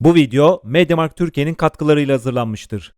Bu video Mediamarkt Türkiye'nin katkılarıyla hazırlanmıştır.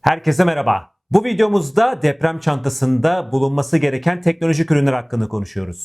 Herkese merhaba. Bu videomuzda deprem çantasında bulunması gereken teknolojik ürünler hakkında konuşuyoruz.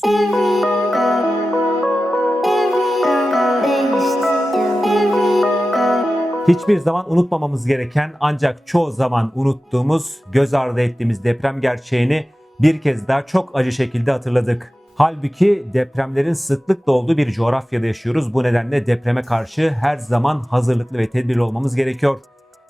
Hiçbir zaman unutmamamız gereken ancak çoğu zaman unuttuğumuz, göz ardı ettiğimiz deprem gerçeğini bir kez daha çok acı şekilde hatırladık. Halbuki depremlerin sıklıkla olduğu bir coğrafyada yaşıyoruz. Bu nedenle depreme karşı her zaman hazırlıklı ve tedbirli olmamız gerekiyor.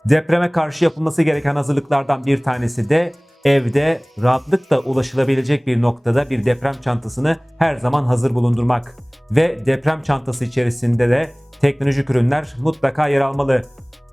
Depreme karşı yapılması gereken hazırlıklardan bir tanesi de evde rahatlıkla ulaşılabilecek bir noktada bir deprem çantasını her zaman hazır bulundurmak. Ve deprem çantası içerisinde de teknolojik ürünler mutlaka yer almalı.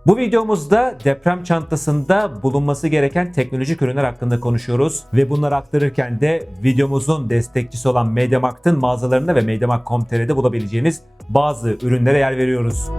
Bu videomuzda deprem çantasında bulunması gereken teknolojik ürünler hakkında konuşuyoruz ve bunları aktarırken de videomuzun destekçisi olan MediaMarkt'ın mağazalarında ve MediaMarkt.com.tr'de bulabileceğiniz bazı ürünlere yer veriyoruz.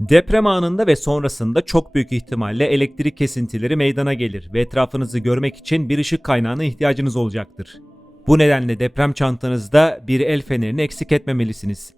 Deprem anında ve sonrasında çok büyük ihtimalle elektrik kesintileri meydana gelir ve etrafınızı görmek için bir ışık kaynağına ihtiyacınız olacaktır. Bu nedenle deprem çantanızda bir el fenerini eksik etmemelisiniz.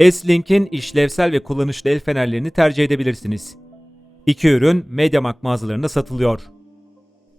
S-Link'in işlevsel ve kullanışlı el fenerlerini tercih edebilirsiniz. İki ürün MediaMarkt mağazalarında satılıyor.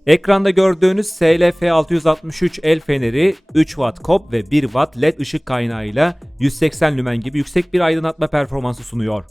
Ekranda gördüğünüz SLF663 el feneri 3 Watt kop ve 1 Watt LED ışık kaynağıyla 180 lümen gibi yüksek bir aydınlatma performansı sunuyor.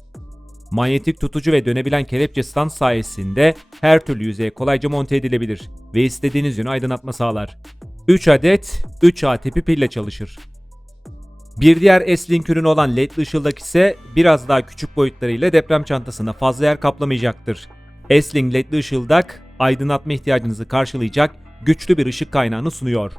Manyetik tutucu ve dönebilen kelepçe stand sayesinde her türlü yüzeye kolayca monte edilebilir ve istediğiniz yönü aydınlatma sağlar. 3 adet 3A tipi pille çalışır. Bir diğer S-Link ürünü olan ledli ışıldak ise biraz daha küçük boyutlarıyla deprem çantasına fazla yer kaplamayacaktır. S-Link ledli ışıldak aydınlatma ihtiyacınızı karşılayacak güçlü bir ışık kaynağını sunuyor.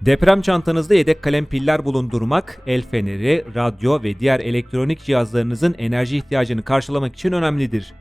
Deprem çantanızda yedek kalem piller bulundurmak, el feneri, radyo ve diğer elektronik cihazlarınızın enerji ihtiyacını karşılamak için önemlidir.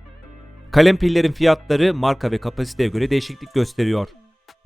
Kalem pillerin fiyatları marka ve kapasiteye göre değişiklik gösteriyor.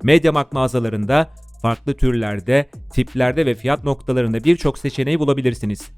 MediaMarkt mağazalarında farklı türlerde, tiplerde ve fiyat noktalarında birçok seçeneği bulabilirsiniz.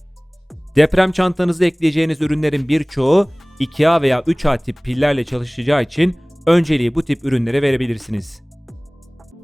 Deprem çantanıza ekleyeceğiniz ürünlerin birçoğu 2A veya 3A tip pillerle çalışacağı için önceliği bu tip ürünlere verebilirsiniz.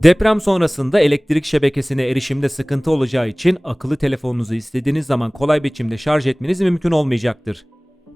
Deprem sonrasında elektrik şebekesine erişimde sıkıntı olacağı için akıllı telefonunuzu istediğiniz zaman kolay biçimde şarj etmeniz mümkün olmayacaktır.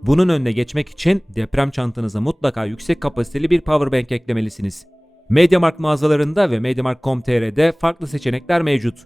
Bunun önüne geçmek için deprem çantanıza mutlaka yüksek kapasiteli bir powerbank eklemelisiniz. MediaMarkt mağazalarında ve MediaMarkt.com.tr'de farklı seçenekler mevcut.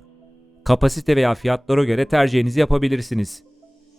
Kapasite veya fiyatlara göre tercihinizi yapabilirsiniz.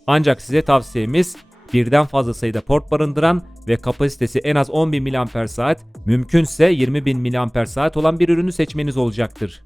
Ancak size tavsiyemiz birden fazla sayıda port barındıran ve kapasitesi en az 10.000 mAh, mümkünse 20.000 mAh olan bir ürünü seçmeniz olacaktır.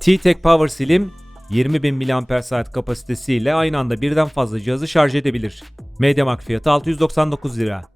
T-Tech Power Slim 20.000 mAh kapasitesiyle aynı anda birden fazla cihazı şarj edebilir. MediaMarkt fiyatı 699 lira.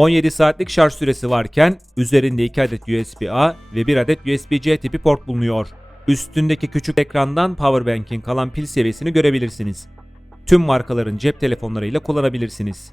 17 saatlik şarj süresi varken üzerinde 2 adet USB-A ve 1 adet USB-C tipi port bulunuyor. Üstündeki küçük ekrandan Powerbank'in kalan pil seviyesini görebilirsiniz. Tüm markaların cep telefonlarıyla kullanabilirsiniz.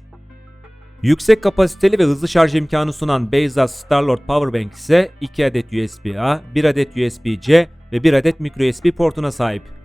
Yüksek kapasiteli ve hızlı şarj imkanı sunan Bezos Starlord Powerbank ise 2 adet USB-A, 1 adet USB-C ve 1 adet microUSB portuna sahip.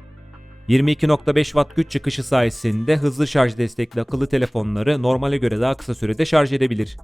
22.5 Watt güç çıkışı sayesinde hızlı şarj destekli akıllı telefonları normale göre daha kısa sürede şarj edebilir.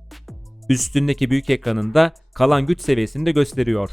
Üstündeki büyük ekranında kalan güç seviyesini de gösteriyor.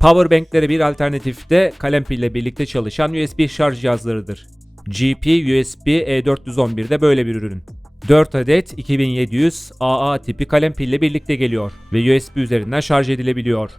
Powerbanklere bir alternatif de kalem pille birlikte çalışan USB şarj cihazlarıdır. GP USB E411 de böyle bir ürün. 4 adet 2700 AA tipi kalem pille birlikte geliyor ve USB üzerinden şarj edilebiliyor.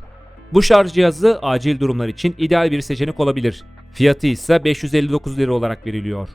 Bu şarj cihazı acil durumlar için ideal bir seçenek olabilir. Fiyatı ise 559 lira olarak veriliyor.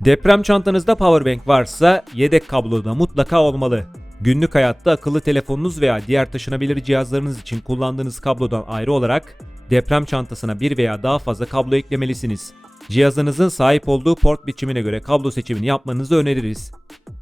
Deprem çantanızda powerbank varsa yedek kablo da mutlaka olmalı. Günlük hayatta akıllı telefonunuz veya diğer taşınabilir cihazlarınız için kullandığınız kablodan ayrı olarak deprem çantasına bir veya daha fazla kablo eklemelisiniz. Cihazınızın sahip olduğu port biçimine göre kablo seçimini yapmanızı öneririz.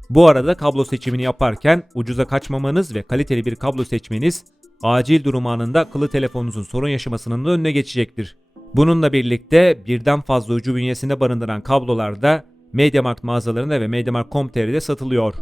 Bu arada kablo seçimini yaparken ucuza kaçmamanız ve kaliteli bir kablo seçmeniz acil durum anında akıllı telefonunuzun sorun yaşamasının da önüne geçecektir. Bununla birlikte birden fazla ucu bünyesinde barındıran kablolar da MediaMarkt mağazalarında ve MediaMarkt.com.tr'de satılıyor.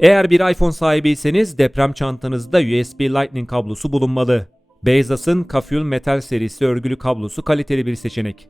Eğer bir iPhone sahibiyseniz deprem çantanızda USB Lightning kablosu bulunmalı. Bezos'ın Kafül Metal serisi örgülü kablosu kaliteli bir seçenek.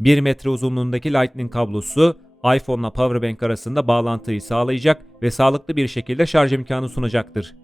1 metre uzunluğundaki Lightning kablosu iPhone ile Powerbank arasında bağlantıyı sağlayacak ve sağlıklı bir şekilde şarj imkanı sunacaktır.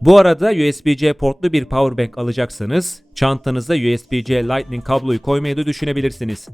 Bu arada USB-C portlu bir powerbank alacaksanız çantanıza USB-C Lightning kabloyu koymayı da düşünebilirsiniz.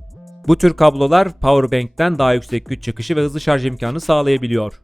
Bu tür kablolar powerbank'ten daha yüksek güç çıkışı ve hızlı şarj imkanı sağlayabiliyor.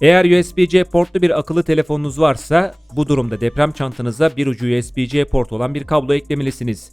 Eğer USB-C portlu bir akıllı telefonunuz varsa bu durumda deprem çantanıza bir ucu USB-C port olan bir kablo eklemelisiniz.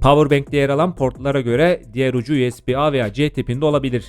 Powerbank'te yer alan portlara göre diğer ucu USB-A veya C tipinde olabilir.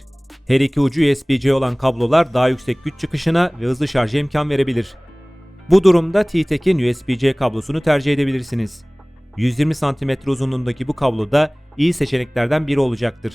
Her iki ucu USB-C olan kablolar daha yüksek güç çıkışına ve hızlı şarja imkan verebilir. Bu durumda T-Tek'in USB-C kablosunu tercih edebilirsiniz. 120 cm uzunluğundaki bu kablo da iyi seçeneklerden biri olacaktır.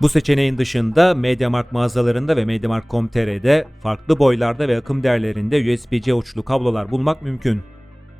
Bu seçeneğin dışında MediaMarkt mağazalarında ve MediaMarkt.com.tr'de farklı boylarda ve akım değerlerinde USB-C uçlu kablolar bulmak mümkün.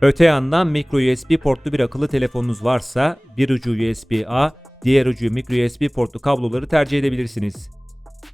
Öte yandan micro USB portlu bir akıllı telefonunuz varsa bir ucu USB-A, diğer ucu micro USB portlu kabloları tercih edebilirsiniz.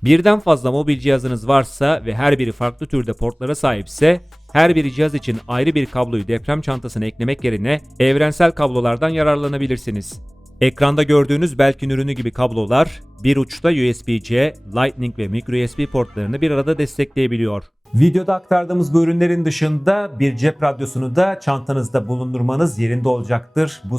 Birden fazla mobil cihazınız varsa ve her biri farklı türde portlara sahipse her bir cihaz için ayrı bir kabloyu deprem çantasına eklemek yerine evrensel kablolardan yararlanabilirsiniz. Ekranda gördüğünüz Belkin ürünü gibi kablolar bir uçta USB-C, Lightning ve micro USB portlarını bir arada destekleyebiliyor. Videoda aktardığımız bu ürünlerin dışında bir cep radyosunu da çantanızda bulundurmanız yerinde olacaktır. Bu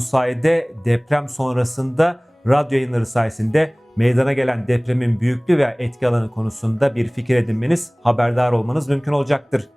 sayede deprem sonrasında radyo yayınları sayesinde meydana gelen depremin büyüklüğü veya etki alanı konusunda bir fikir edinmeniz, haberdar olmanız mümkün olacaktır.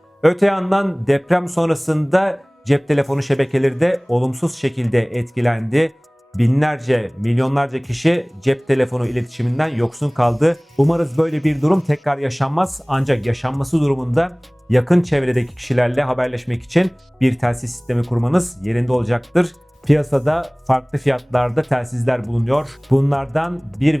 Öte yandan deprem sonrasında cep telefonu şebekeleri de olumsuz şekilde etkilendi. Binlerce, milyonlarca kişi cep telefonu iletişiminden yoksun kaldı. Umarız böyle bir durum tekrar yaşanmaz. Ancak yaşanması durumunda yakın çevredeki kişilerle haberleşmek için bir telsiz sistemi kurmanız yerinde olacaktır. Piyasada farklı fiyatlarda telsizler bulunuyor. Bunlardan bir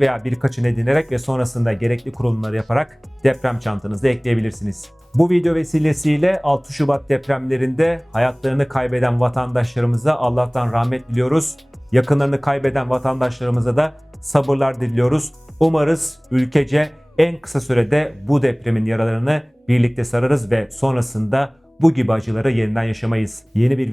veya birkaçını edinerek ve sonrasında gerekli kurulumları yaparak deprem çantanıza ekleyebilirsiniz. Bu video vesilesiyle 6 Şubat depremlerinde hayatlarını kaybeden vatandaşlarımıza Allah'tan rahmet diliyoruz. Yakınlarını kaybeden vatandaşlarımıza da sabırlar diliyoruz. Umarız ülkece en kısa sürede bu depremin yaralarını birlikte sararız ve sonrasında bu gibi acıları yeniden yaşamayız. Yeni bir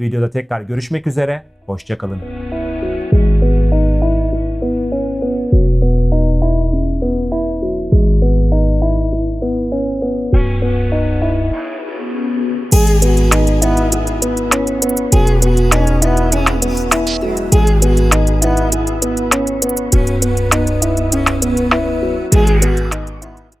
videoda tekrar görüşmek üzere. Hoşçakalın.